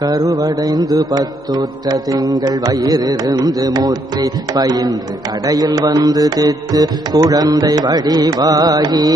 கருவடைந்து பத்தூற்ற திங்கள் வயிறிருந்து மூற்றி பயின்று கடையில் வந்து தித்து குழந்தை வடிவாகி.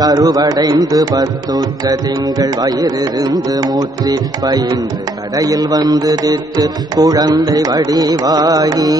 கருவடைந்து பத்தூற்ற திங்கள் வயிறிருந்து மூற்றி பயின்று கடையில் வந்து தித்து குழந்தை வடிவாகி.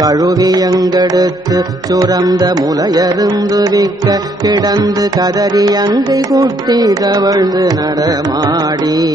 கழுவியங்கெடுத்து சுரந்த முலையருந்து விக்க கிடந்து கதறி அங்கை கூட்டி தவழ்ந்து நடமாடி.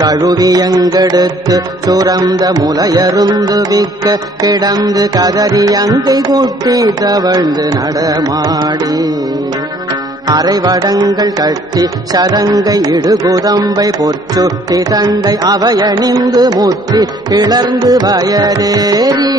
கழுவியங்கெடுத்து சுரந்த முலையருந்து விக்க கிடந்து கதறி அங்கை கூட்டி தவழ்ந்து நடமாடி. அரைவடங்கள் கட்டி சரங்கை இடுகுதம்பை பொற்சுட்டி தண்டை அவையணிந்து முற்றி கிளர்ந்து வயரேறி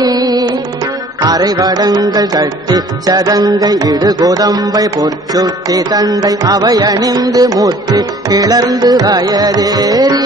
அரைவடங்கள் கட்டி சதங்கை இடுகுதம்பை பொற்சுட்டி தண்டை அவையணிந்து மூற்றி கிளர்ந்து வயதேறி.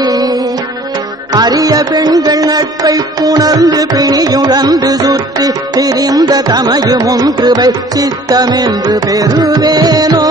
அரிய பெண்கள் நட்பை புணர்ந்து பிணியுழந்து சுற்றி பிரிந்த தமையும் ஒன்றுவை சித்தமென்று பெறுவேனோ.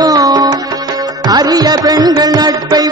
அரிய பெண்கள் நட்பை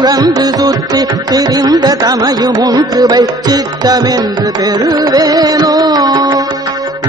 பிணியுழந்து சுற்றி திரிந்த தமையும் ஒன்றுவை சித்தமென்று பெறுவேனோ?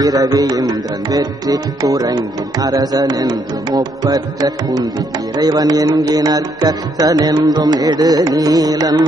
இரவி இந்திரன் வெற்றி குரங்கின் அரசன் என்றும் ஒப்பற்ற குந்தி இறைவன் என்கினற்கற்றனென்றும் நெடு நீலன்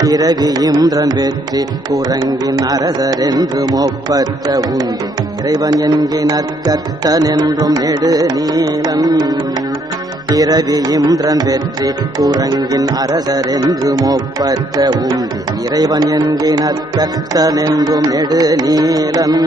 பிறவி இந்திரன் வெற்றி குரங்கின் அரசர் என்றும் ஒப்பற்ற உந்தி இறைவன் என்கினற்கற்றனென்றும் நெடு நீலன் பிறவி இந்திரன் வெற்றி குரங்கின் அரசர் என்றும் ஒப்பற்ற உண்டு. இறைவன் என்கினற்கற்றனென்றும் நெடு நீலன்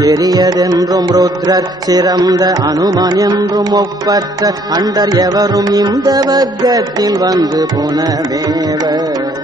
பெரியதென்றும் ருத்ரர் சிறந்த அனுமன் என்றும் ஒப்பற்ற அண்டர் எவரும் இந்த வர்க்கத்தில் வந்து புனமேவர்.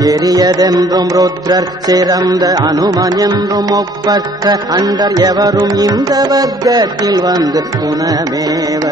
பெரியதென்றும் ருத்ரர் சிறந்த அனுமன் என்றும் ஒப்பற்ற அண்டர் எவரும் இந்த வர்க்கத்தில் வந்து புனமேவ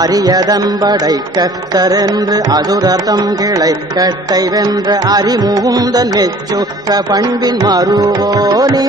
அரியதன் படை கட்டரென்று அதுரதம் கிளை கட்டை வென்ற அறிமுகுந்தன் மெச்சுற்ற பண்பின் மறுவோனே.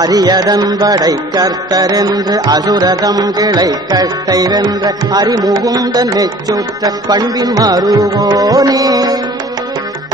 அரியதன் படை கர்த்தரென்று அசுரதம் கிளை கட்டை வென்ற அறிமுகுந்தன் மெச்சுற்ற பண்பின் மறுவோனே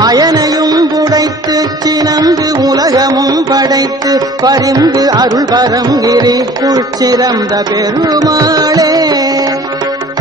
அயனையும் புடைத்து சினந்து உலகமும் படைத்து பரிந்து அருள் வரம் கிரிக்குள் சிறந்த பெருமாளே.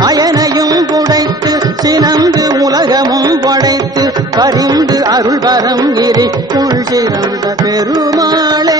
அயனையும் புடைத்து சினந்து உலகமும் படைத்து பரிந்து அருள் வரம் கிரிக்குள் சிறந்த பெருமாளே.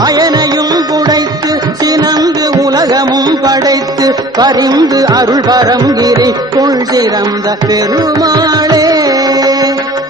அயனையும் புடைத்து சினந்து உலகமும் படைத்து பரிந்து அருள் பரங்கிரி குள் சிறந்த பெருமாளே.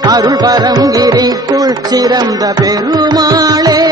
அருள் பரங்கிரி குள் சிறந்த பெருமாளே.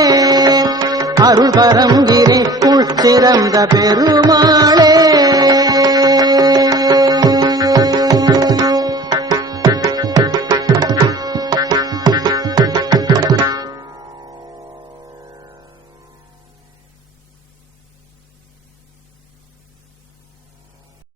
அருள் பரங்கிரி குள் சிறந்த பெருமாளே.